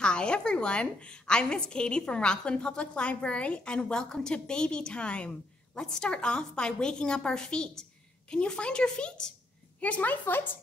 Hi everyone, I'm Miss Katie from Rockland Public Library and welcome to Baby Time. Let's start off by waking up our feet. Can you find your feet? Here's my foot.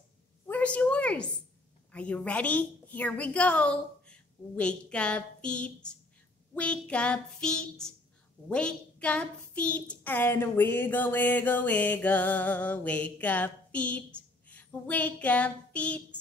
Where's yours? Are you ready? Here we go. Wake up feet, wake up feet, wake up feet and wiggle, wiggle, wiggle. Wake up feet, wake up feet,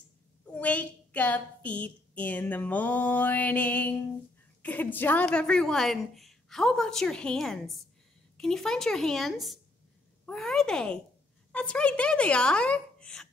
wake up feet in the morning. Good job, everyone. How about your hands? Can you find your hands? Where are they? That's right, there they are.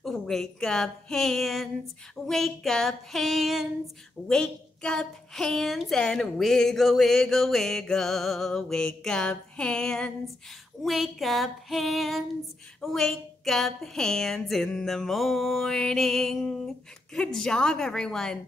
Wake up hands, wake up hands, wake up hands and wiggle, wiggle, wiggle. Wake up hands, wake up hands, wake up hands in the morning. Good job, everyone.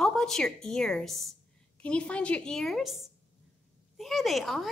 How about your ears? Can you find your ears? There they are.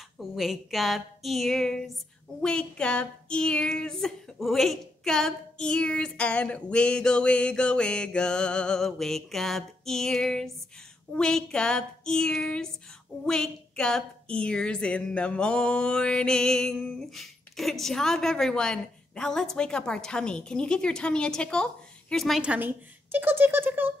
Wake up ears, wake up ears, wake up ears and wiggle, wiggle, wiggle. Wake up ears, wake up ears, wake up ears in the morning. Good job, everyone. Now let's wake up our tummy. Can you give your tummy a tickle? Here's my tummy. Tickle, tickle, tickle.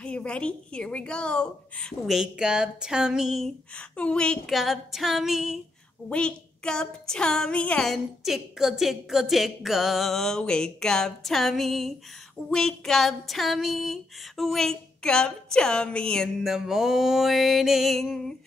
Are you ready? Here we go. Wake up, tummy. Wake up, tummy. Wake up, tummy, and tickle, tickle, tickle. Wake up, tummy. Wake up, tummy. Wake up, tummy in the morning.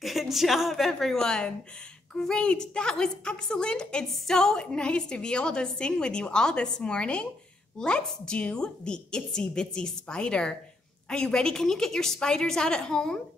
Good job, everyone. Great. That was excellent. It's so nice to be able to sing with you all this morning. Let's do the itsy bitsy spider. Are you ready? Can you get your spiders out at home?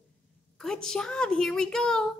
Good job. Here we go.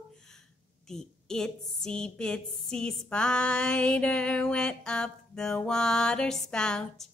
The itsy bitsy spider went up the water spout.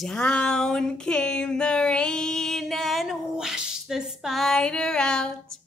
Down came the rain and washed the spider out.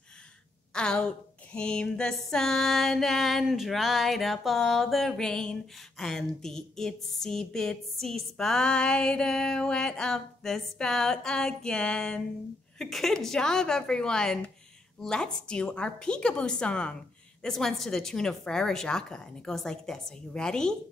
Out came the sun and dried up all the rain, and the itsy bitsy spider went up the spout again. Good job, everyone. Let's do our peekaboo song. This one's to the tune of Frere Jacques, and it goes like this. Are you ready?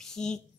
Peekaboo,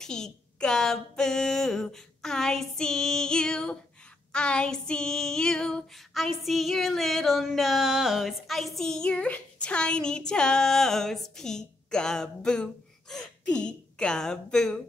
peekaboo, I see you. I see you, I see your little nose, I see your tiny toes. Peekaboo, peekaboo.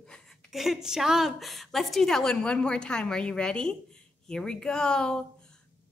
Good job. Let's do that one one more time. Are you ready? Here we go.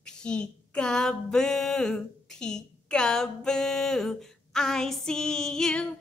Peekaboo, peekaboo. I see you,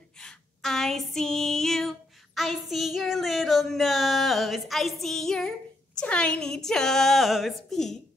I see you, I see your little nose, I see your tiny toes.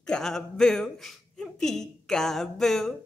Peekaboo, peekaboo.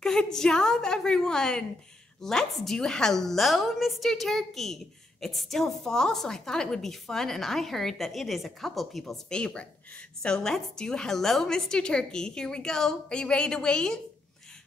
Good job, everyone. Let's do hello, Mr. Turkey. It's still fall, so I thought it would be fun, and I heard that it is a couple people's favorite. So let's do hello, Mr. Turkey. Here we go. Are you ready to wave?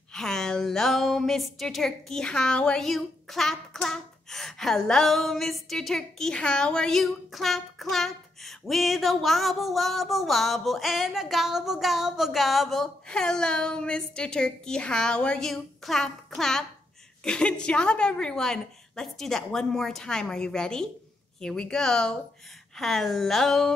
Hello, Mr. Turkey, how are you? Clap, clap. Hello, Mr. Turkey, how are you? Clap, clap. With a wobble, wobble, wobble, and a gobble, gobble, gobble. Hello, Mr. Turkey, how are you? Clap, clap. Good job, everyone. Let's do that one more time. Are you ready? Here we go. Hello,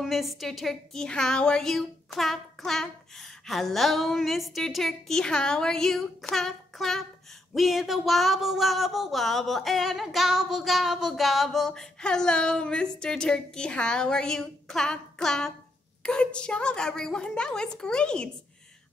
Mr. Turkey, how are you? Clap, clap. Hello, Mr. Turkey, how are you? Clap, clap. With a wobble, wobble, wobble, and a gobble, gobble, gobble. Hello, Mr. Turkey, how are you? Clap, clap. Good job, everyone. That was great.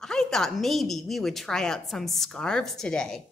I thought maybe we would try out some scarves today.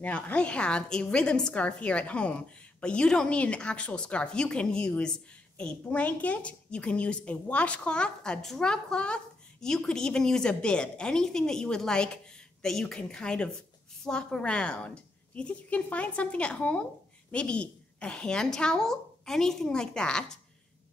Now, I have a rhythm scarf here at home, but you don't need an actual scarf. You can use a blanket, you can use a washcloth, a drop cloth, you could even use a bib, anything that you would like that you can kind of flop around. Do you think you can find something at home? Maybe a hand towel, anything like that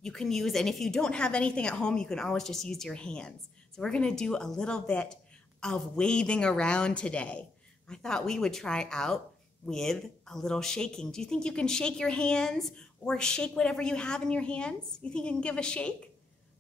you can use. And if you don't have anything at home, you can always just use your hands. So we're gonna do a little bit of waving around today. I thought we would try out with a little shaking. Do you think you can shake your hands or shake whatever you have in your hands? You think you can give a shake?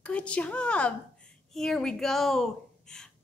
Good job. Here we go.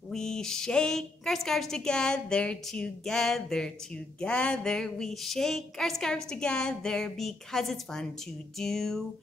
We shake our scarves together, together, together. We shake our scarves together because it's fun to do.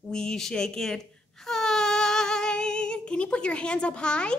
We shake it high. Can you put your hands up high?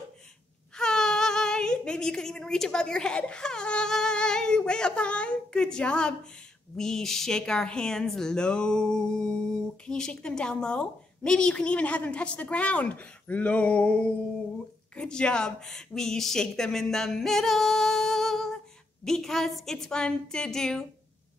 High. Maybe you could even reach above your head. High. Way up high. Good job. We shake our hands low. Can you shake them down low? Maybe you can even have them touch the ground. Low. Good job. We shake them in the middle because it's fun to do.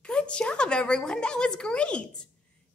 Good job, everyone. That was great.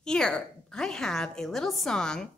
Here, I have a little song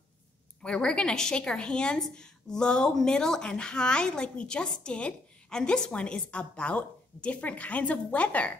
where we're going to shake our hands low, middle, and high like we just did. And this one is about different kinds of weather.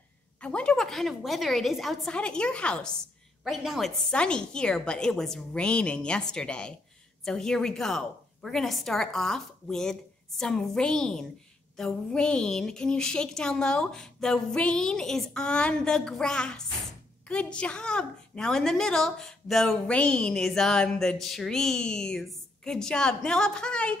I wonder what kind of weather it is outside at your house. Right now it's sunny here, but it was raining yesterday. So here we go. We're gonna start off with some rain. The rain, can you shake down low? The rain is on the grass. Good job. Now in the middle, the rain is on the trees. Good job. Now up high,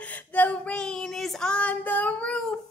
the rain is on the roof.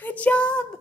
Good job.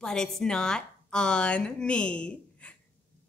But it's not on me.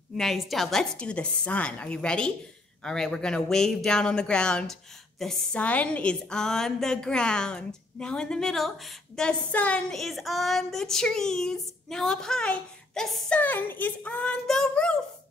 Nice job. Let's do the sun. Are you ready? All right, we're going to wave down on the ground. The sun is on the ground. Now in the middle, the sun is on the trees. Now up high, the sun is on the roof.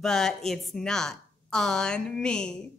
But it's not on me.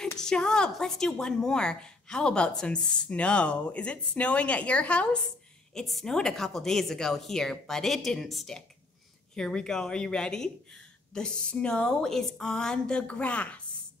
Good job. Let's do one more. How about some snow? Is it snowing at your house? It snowed a couple days ago here, but it didn't stick. Here we go. Are you ready? The snow is on the grass.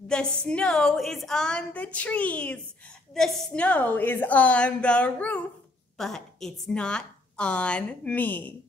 The snow is on the trees. The snow is on the roof, but it's not on me.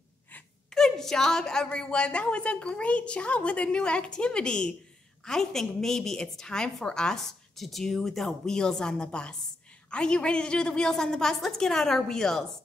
Good job, everyone. That was a great job with a new activity. I think maybe it's time for us to do the wheels on the bus. Are you ready to do the wheels on the bus? Let's get out our wheels.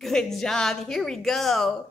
Good job. Here we go.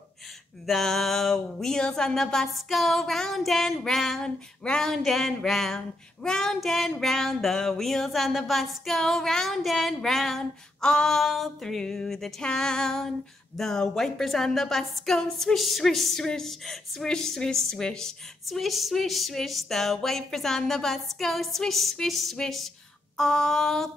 The wheels on the bus go round and round, round and round, round and round. The wheels on the bus go round and round, all through the town. The wipers on the bus go swish, swish, swish, swish, swish, swish, swish, swish, swish. The wipers on the bus go swish, swish, swish, all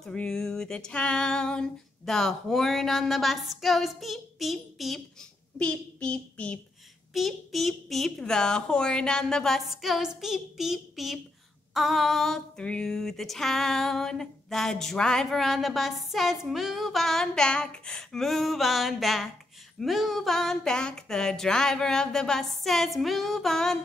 through the town. The horn on the bus goes beep, beep, beep beep, beep, beep. Beep, beep, beep, the horn on the bus goes beep, beep, beep. All through the town, the driver on the bus says, move on back, move on back, move on back. The driver of the bus says, move on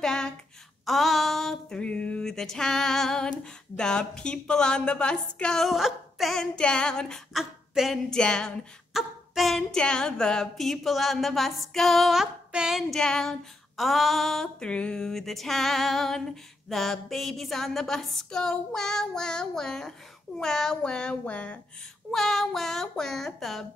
back. All through the town, the people on the bus go up and down, up and down, up and down. The people on the bus go up and down all through the town. The babies on the bus go wah, wah, wah, wah, wah, wah, wah, wah, wah. The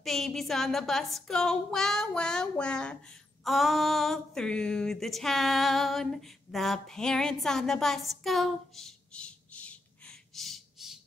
babies on the bus go wah, wah, wah, all through the town. The parents on the bus go shh, shh, shh, shh,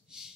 shh,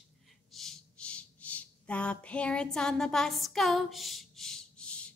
shh, shh, shh. The parents on the bus go shh, shh, shh,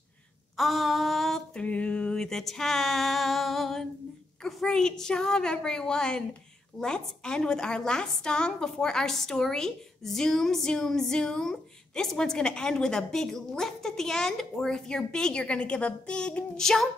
all through the town. Great job, everyone. Let's end with our last song before our story. Zoom, zoom, zoom. This one's gonna end with a big lift at the end, or if you're big, you're gonna give a big jump,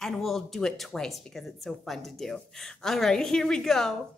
and we'll do it twice because it's so fun to do. All right, here we go.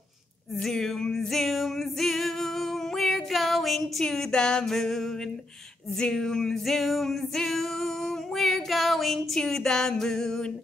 Zoom, zoom, zoom, we're going to the moon. Zoom, zoom, zoom, we're going to the moon.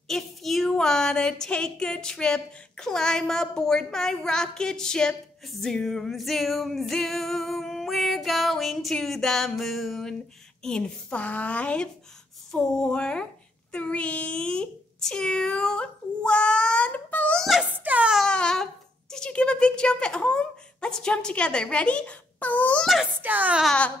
If you wanna take a trip, climb aboard my rocket ship. Zoom, zoom, zoom, we're going to the moon. In five, four, three, two, one, blast off! Did you give a big jump at home? Let's jump together. Ready? Blast off!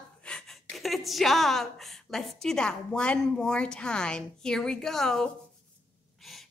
Good job. Let's do that one more time. Here we go.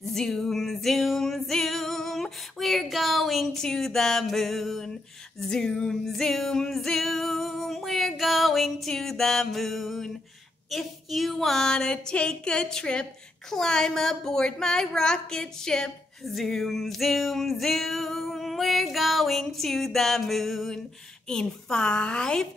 Zoom, zoom, zoom, we're going to the moon. Zoom, zoom, zoom, we're going to the moon. If you wanna take a trip, climb aboard my rocket ship. Zoom, zoom, zoom, we're going to the moon. In five,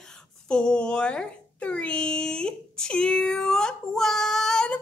four, three, two, one,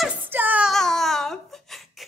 blast off!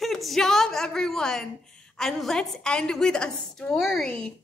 Good job, everyone. And let's end with a story.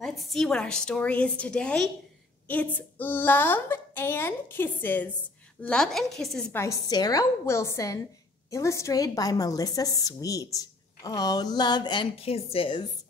Let's see what our story is today. It's Love and Kisses. Love and Kisses by Sarah Wilson, illustrated by Melissa Sweet. Oh, Love and Kisses.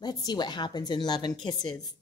Let's see what happens in Love and Kisses.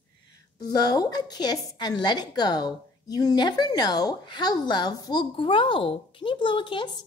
Blow a kiss and let it go. You never know how love will grow. Can you blow a kiss?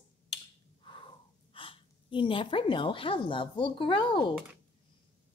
You never know how love will grow.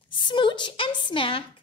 Smooch and smack.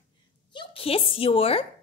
You kiss your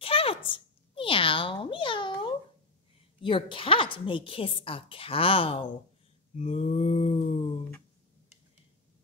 cat. Meow, meow. Your cat may kiss a cow. Moo.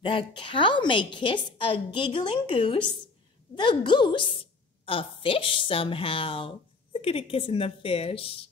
The cow may kiss a giggling goose. The goose, a fish somehow. Look at it kissing the fish.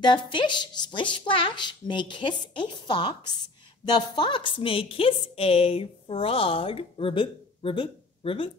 The fish, splish splash, may kiss a fox. The fox may kiss a frog. Ribbit, ribbit, ribbit.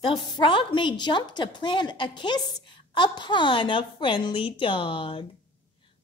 The frog may jump to plant a kiss upon a friendly dog.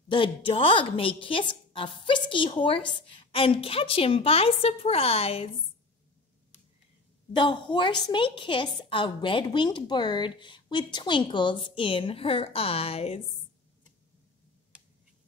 The dog may kiss a frisky horse and catch him by surprise. The horse may kiss a red-winged bird with twinkles in her eyes.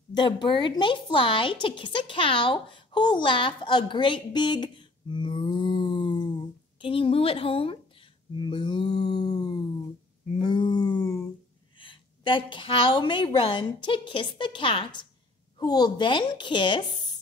The bird may fly to kiss a cow who'll laugh a great big moo. Can you moo at home? Moo, moo. The cow may run to kiss the cat who will then kiss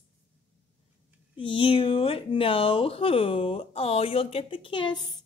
you know who. Oh, you'll get the kiss.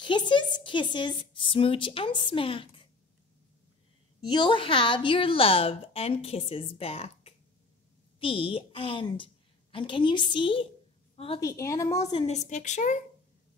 Kisses, kisses, smooch and smack. You'll have your love and kisses back. The end. And can you see all the animals in this picture?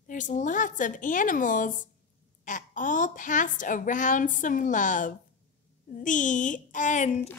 There's lots of animals all passed around some love. The end.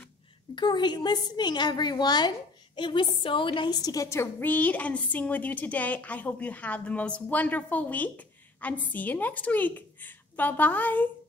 Great listening, everyone. It was so nice to get to read and sing with you today. I hope you have the most wonderful week and see you next week. Bye-bye.